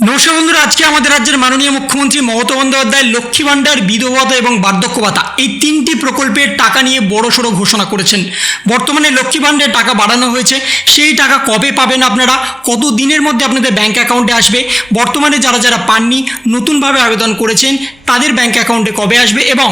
নমস্কার বন্ধুরা, আজকে আমাদের রাজ্যের মাননীয় মুখ্যমন্ত্রী মমতা বন্দ্যোপাধ্যায়, লক্ষ্মী ভাণ্ডার, বিধবতা এবং বার্ধক্য ভাতা এই তিনটি প্রকল্পের টাকা নিয়ে বড়সড় ঘোষণা করেছেন। বর্তমানে লক্ষ্মী ভাণ্ডারের টাকা বাড়ানো হয়েছে। সেই টাকা কবে পাবেন আপনারা? কত দিনের মধ্যে আপনাদের ব্যাঙ্ক অ্যাকাউন্টে আসবে? বর্তমানে যারা যারা পাননি, নতুনভাবে আবেদন করেছেন তাদের ব্যাংক অ্যাকাউন্টে কবে আসবে এবং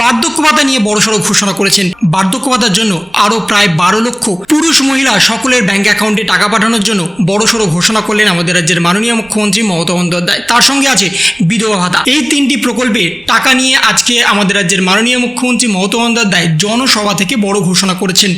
বার্ধক্য ভাতা নিয়ে বড়সড় ঘোষণা করেছেন। বার্ধক্য ভাতার জন্য আরও প্রায় বারো লক্ষ পুরুষ মহিলা সকলের ব্যাংক অ্যাকাউন্টে টাকা পাঠানোর জন্য বড়সড় ঘোষণা করলেন আমাদের রাজ্যের মাননীয় মুখ্যমন্ত্রী মমতা বন্দ্যোপাধ্যায়। তার সঙ্গে আছে বিধবা ভাতা। এই তিনটি প্রকল্পে টাকা নিয়ে আজকে আমাদের রাজ্যের মাননীয় মুখ্যমন্ত্রী মমতা বন্দ্যোপাধ্যায় জনসভা থেকে বড় ঘোষণা করেছেন।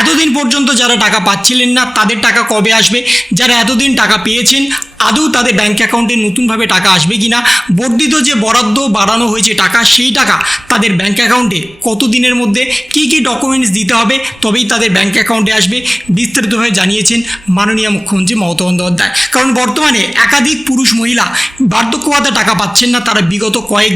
এতদিন পর্যন্ত যারা টাকা পাচ্ছিলেন না, তাদের টাকা কবে আসবে? যারা এতদিন টাকা পেয়েছেন, আদৌ তাদের ব্যাংক অ্যাকাউন্টে নতুনভাবে টাকা আসবে কিনা? বর্ধিত যে বরাদ্দ বাড়ানো হয়েছে টাকা, সেই টাকা তাদের ব্যাঙ্ক অ্যাকাউন্টে কত দিনের মধ্যে কি কি ডকুমেন্টস দিতে হবে তবেই তাদের ব্যাঙ্ক অ্যাকাউন্টে আসবে, বিস্তারিতভাবে জানিয়েছেন মাননীয় মুখ্যমন্ত্রী মমতা বন্দ্যোপাধ্যায়। কারণ বর্তমানে একাধিক পুরুষ মহিলা বার্ধক্য টাকা পাচ্ছেন না, তারা বিগত কয়েক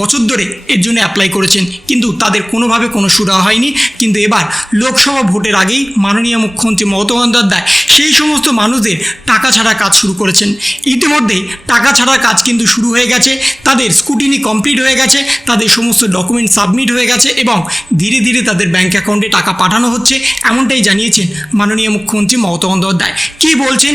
বছর ধরে এর জন্য অ্যাপ্লাই করেছেন, কিন্তু তাদের কোনোভাবে কোনো সুরা হয়নি। কিন্তু এবার লোকসভা ভোটের আগেই মাননীয় মুখ্যমন্ত্রী মমতা বন্দ্যোপাধ্যায় সেই সমস্ত মানুষদের টাকা ছাড়া কাজ শুরু করেছেন। ইতিমধ্যেই টাকা ছাড়ার কাজ কিন্তু শুরু হয়ে গেছে। তাদের স্কুটিনি কমপ্লিট হয়ে গেছে। তাদের সমস্ত ডকুমেন্ট সাবমিট হয়ে গেছে এবং ধীরে ধীরে তাদের ব্যাংক অ্যাকাউন্টে টাকা পাঠানো হচ্ছে। এমনটাই জানিয়েছেন মাননীয় মুখ্যমন্ত্রী মমতা বন্দ্যোপাধ্যায়। কী বলছেন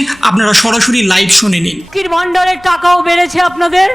আপনারা সরাসরি লাইভ শুনে নিন। ভাণ্ডারের টাকাও বেড়েছে আপনাদের।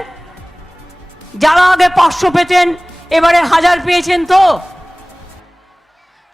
যারা আগে পাঁচশো পেতেন, এবারে হাজার পেয়েছেন তো।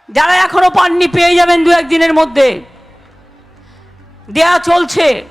যারা এখনও পাননি, পেয়ে যাবেন দু একদিনের মধ্যে। দেয়া চলছে।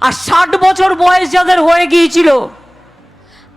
আর ষাট বছর বয়স যাদের হয়ে গিয়েছিল,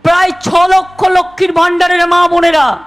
প্রায় ছ লক্ষ লক্ষ্মীর ভাণ্ডারের মা বোনেরা,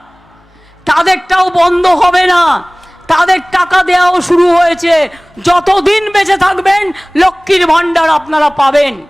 তাদেরটাও বন্ধ হবে না। তাদের টাকা দেওয়াও শুরু হয়েছে। যতদিন বেঁচে থাকবেন, লক্ষ্মীর ভাণ্ডার আপনারা পাবেন।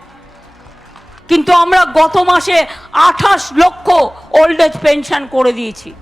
কিন্তু আমরা গত মাসে আঠাশ লক্ষ ওল্ড এজ পেনশন করে দিয়েছি।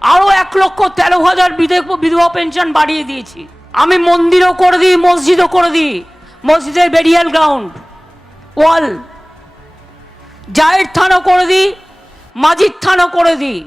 আরও এক লক্ষ তেরো হাজার বিধব- বিধবা পেনশন বাড়িয়ে দিয়েছি। আমি মন্দিরও করে দিই, মসজিদও করে দিই। মসজিদের বেরিয়াল গ্রাউন্ড ওয়াল জায়ের থানও করে দিই মাজির থানও করে দিই।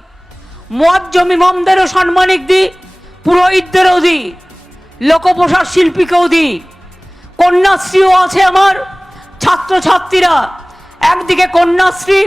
মোয়াজ্জম ইমামদেরও সাম্মানিক দিই, পুরোহিতদেরও দিই, লোকপ্রসাদ শিল্পীকেও দিই। কন্যাশ্রীও আছে আমার, ছাত্রছাত্রীরা। একদিকে কন্যাশ্রী,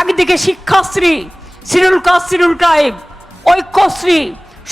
একদিকে শিক্ষাশ্রী সিরুল কাজ সিরুল টাইপ ঐক্যশ্রী।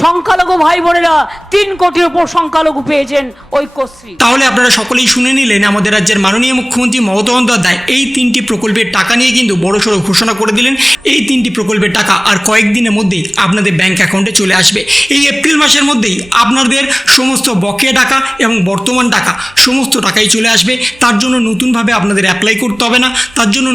সংখ্যালঘু ভাই বোনেরা তিন কোটির উপর সংখ্যালঘু পেয়েছেন ঐক্যশ্রী। তাহলে আপনারা সকলেই শুনে নিলেন, আমাদের রাজ্যের মাননীয় মুখ্যমন্ত্রী মমতা বন্দ্যোপাধ্যায় এই তিনটি প্রকল্পের টাকা নিয়ে কিন্তু বড়সড় ঘোষণা করে দিলেন। এই তিনটি প্রকল্পের টাকা আর কয়েকদিনের মধ্যেই আপনাদের ব্যাংক অ্যাকাউন্টে চলে আসবে। এই এপ্রিল মাসের মধ্যেই আপনাদের সমস্ত বকেয়া টাকা এবং বর্তমান টাকা সমস্ত টাকাই চলে আসবে। তার জন্য নতুনভাবে আপনাদের অ্যাপ্লাই করতে হবে না। তার জন্য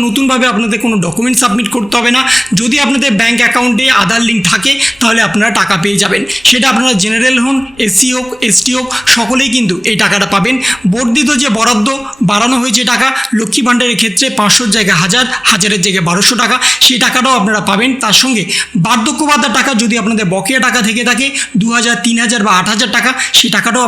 নতুনভাবে আপনাদের কোনো ডকুমেন্ট সাবমিট করতে হবে না। যদি আপনাদের ব্যাংক অ্যাকাউন্টে আধার লিঙ্ক থাকে, তাহলে আপনারা টাকা পেয়ে যাবেন। সেটা আপনারা জেনারেল হন, এসসি হোক, এসটি হোক, সকলেই কিন্তু এই টাকাটা পাবেন। বর্ধিত যে বরাদ্দ বাড়ানো হয়েছে টাকা, লক্ষ্মী ভাণ্ডারের ক্ষেত্রে পাঁচশোর জায়গায় হাজার, হাজারের জায়গায় বারোশো টাকা, সেই টাকাটাও আপনারা পাবেন। তার সঙ্গে বার্ধক্য ভাতার টাকা যদি আপনাদের বকেয়া টাকা থেকে থাকে দু হাজার তিন হাজার বা আট হাজার টাকা, সেই টাকাটাও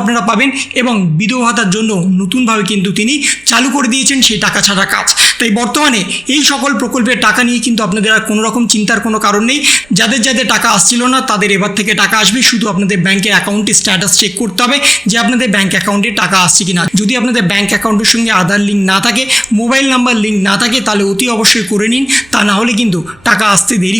আপনারা পাবেন এবং বিধবা ভাতার জন্য নতুনভাবে কিন্তু তিনি চালু করে দিয়েছেন সেই টাকা ছাড়া কাজ। তাই বর্তমানে এই সকল প্রকল্পের টাকা নিয়ে কিন্তু আপনাদের আর কোনো রকম চিন্তার কোনো কারণ নেই। যাদের যাদের টাকা আসছিল না, তাদের এবার থেকে টাকা আসবে, শুধু আপনাদের ব্যাংকের অ্যাকাউন্টে স্ট্যাটাস চেক করতে হবে যে আপনাদের ব্যাংক অ্যাকাউন্টে টাকা আসছে কিনা। যদি আপনাদের ব্যাংক অ্যাকাউন্টের সঙ্গে আধার লিঙ্ক না থাকে মোবাইল নাম্বার লিঙ্ক না থাকে, তাহলে অতি অবশ্যই করে নিন। তা না হলে কিন্তু টাকা আসতে দেরি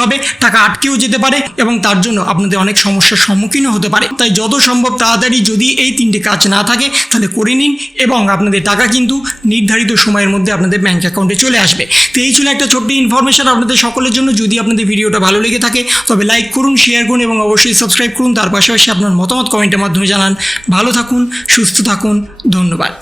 হবে, টাকা আটকেও যেতে পারে এবং তার জন্য আপনাদের অনেক সমস্যার সম্মুখীনও হতে পারে। তাই যত সম্ভব তাড়াতাড়ি যদি এই তিনটে কাজ না থাকে, তাহলে করে নিন এবং আপনাদের টাকা কিন্তু নির্ধারিত সময়ের মধ্যে আপনাদের ব্যাংক অ্যাকাউন্টে চলে আসবে। তো এই ছিল একটা ছোট্ট ইনফরমেশন আপনাদের সকলের জন্য। যদি আপনাদের ভিডিওটা ভালো লেগে থাকে, তবে লাইক করুন শেয়ার করুন এবং অবশ্যই সাবস্ক্রাইব করুন তার পাশাপাশি আপনার মতামত কমেন্টের মাধ্যমে জানান। ভালো থাকুন সুস্থ থাকুন ধন্যবাদ।